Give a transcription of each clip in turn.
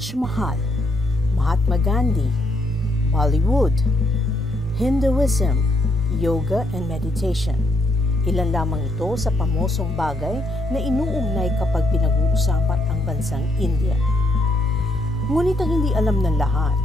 Taj Mahal, Mahatma Gandhi, Bollywood, Hinduism, yoga and meditation. Ilan lamang ito sa pamosong bagay na inuugnay kapag pinag-uusapan ang bansang India. Ngunit ang hindi alam ng lahat,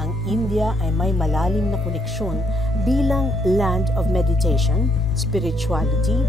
ang India ay may malalim na koneksyon bilang land of meditation, spirituality,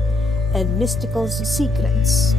and mystical secrets.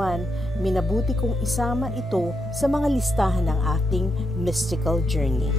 Naman, minabuti kong isama ito sa mga listahan ng ating mystical journey.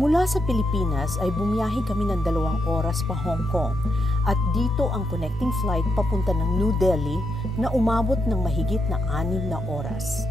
Mula sa Pilipinas ay bumiyahe kami ng dalawang oras pa Hong Kong at dito ang connecting flight papunta ng New Delhi na umabot ng mahigit na anim na oras.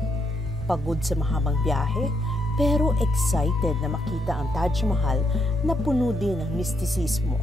Pagod sa mahabang biyahe pero excited na makita ang Taj Mahal na puno din ng mistisismo.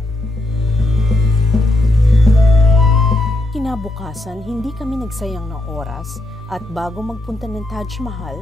Kinabukasan, hindi kami nagsayang ng oras at bago magpunta ng Taj Mahal,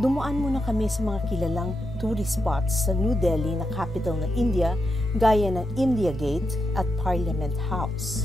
dumaan muna kami sa mga kilalang tourist spots sa New Delhi na capital ng India gaya ng India Gate at Parliament House.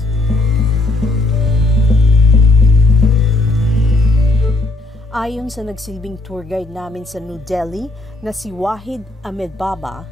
Ayon sa nagsilbing tour guide namin sa New Delhi na si Wahid Ahmed Baba,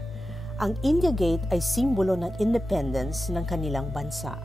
ang India Gate ay simbolo ng independence ng kanilang bansa.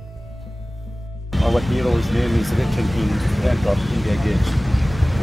Our hero's name is written in front of India Gate.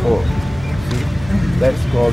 Oh, see, that's called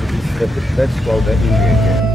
that's called the India Gate.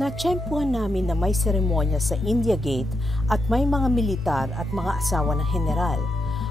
Natsyempuhan namin na may seremonya sa India Gate at may mga militar at mga asawa ng general.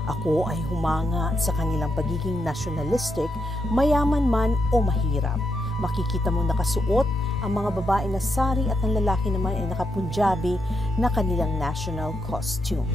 Ako ay humanga sa kanilang pagiging nationalistic, mayaman man o mahirap. Makikita mo nakasuot ang mga babae na sari at ang lalaki naman ay nakapunjabi na kanilang national costume.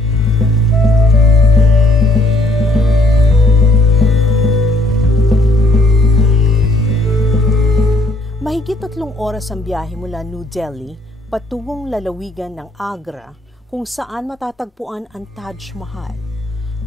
Mahigit tatlong oras ang biyahe mula New Delhi patungong lalawigan ng Agra kung saan matatagpuan ang Taj Mahal.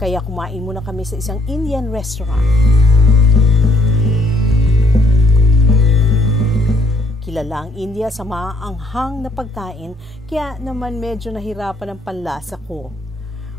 Kaya kumain muna kami sa isang Indian restaurant. Kilala ang India sa maanghang na pagkain kaya naman medyo nahirapan ang panlasa ko.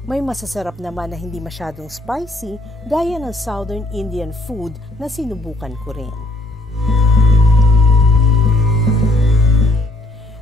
May masasarap naman na hindi masyadong spicy gaya ng Southern Indian food na sinubukan ko rin.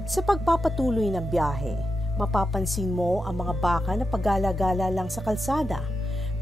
Sa pagpapatuloy ng biyahe, mapapansin mo ang mga baka na pagala-gala lang sa kalsada.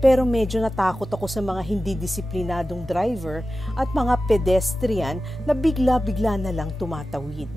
Pero medyo natakot ako sa mga hindi disiplinadong driver at mga pedestrian na bigla-bigla na lang tumatawid.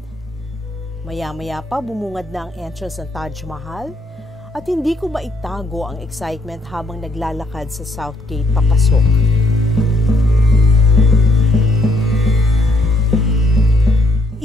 Maya-maya pa bumungad na ang entrance ng Taj Mahal at hindi ko maitago ang excitement habang naglalakad sa South Gate papasok.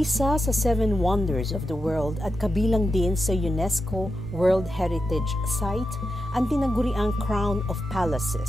Isa sa seven wonders of the world at kabilang din sa UNESCO World Heritage Site ang tinaguriang Crown of Palaces,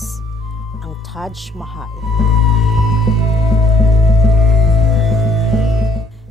ang Taj Mahal.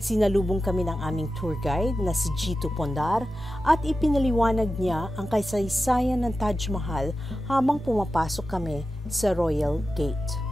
Sinalubong kami ng aming tour guide na si Gito Pondar at ipinaliwanag niya ang kaysaysayan ng Taj Mahal habang pumapasok kami sa Royal Gate.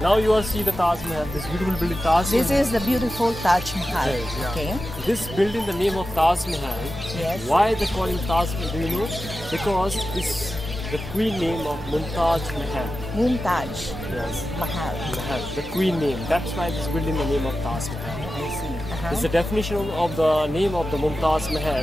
Now you all see the Taj Mahal, this beautiful building Taj This is the beautiful Taj Mahal. Yes, yeah. Okay. This building, the name of Taj Mahal. Yes. Why they call it Taj Mahal? Do you know? Because this the queen name of Mumtaz Mahal. Mumtaj Yes. Mahal. Mahal, the queen name. That's why this building the name of Taj Mahal. I see. Uh-huh. This is the definition of the name of the Mumtaz Mahal.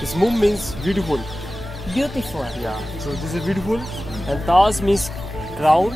This Mum means beautiful. Beautiful. Yeah. So this is beautiful, and Taj means crown,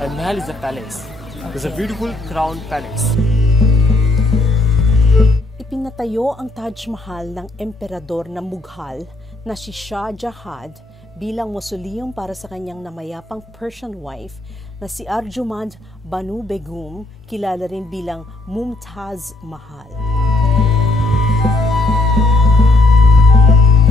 and Mahal is the palace. It's a beautiful crown palace. Ipinatayo ang Taj Mahal ng emperador na Mughal na si Shah Jahan bilang mausoleum para sa kanyang namayapang Persian wife na si Arjumand Banu Begum, kilala rin bilang Mumtaz Mahal.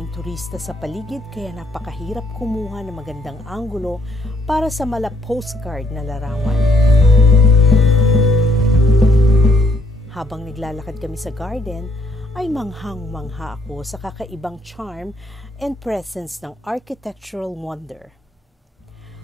Napakaraming turista sa paligid kaya napakahirap kumuha ng magandang anggulo para sa mala postcard na larawan. Habang naglalakad kami sa garden, ay manghang-mangha ako sa kakaibang charm and presence ng architectural wonder.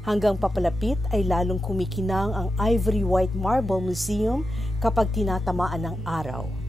Hanggang papalapit ay lalong kumikinang ang Ivory White Marble Museum kapag tinatamaan ng araw.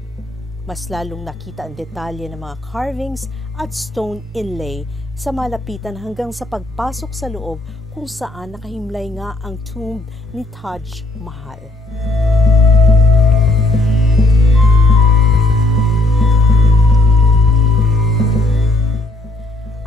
Mas lalong nakita ang detalye ng mga carvings at stone inlay sa malapitan hanggang sa pagpasok sa loob kung saan nakahimlay nga ang tomb ni Taj Mahal.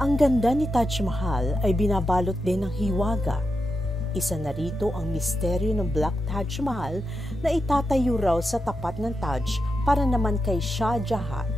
Ang ganda ni Taj Mahal ay binabalot din ng hiwaga. Isa na rito ang misteryo ng Black Taj Mahal na itatayo raw sa tapat ng Taj para naman kay Shah Jahan.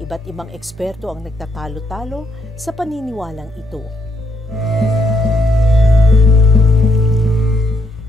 Iba't ibang eksperto ang nagtatalo-talo sa paniniwalang ito.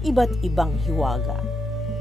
Iba't ibang hiwaga,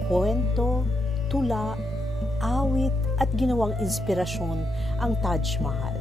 kwento, tula, awit at ginawang inspirasyon ang Taj Mahal.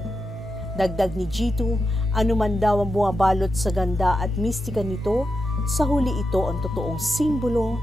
Dagdag ni G2, anuman daw ang bumabalot sa ganda at mistika nito, sa huli ito ang totoong simbolo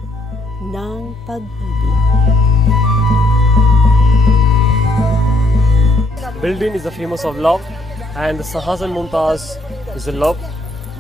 ng pag-ibig. Building is the famous of love, and the Shahjahan Mumtaz is a love,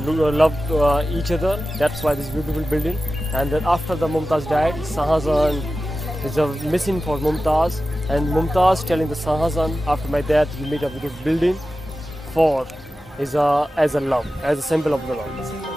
lo- love uh, each other. That's why this beautiful building. And then after the Mumtaz died, Shahjahan is a missing for Mumtaz, and Mumtaz telling the Shahjahan, after my death, you made a beautiful building for is a as a love, as a symbol of the love.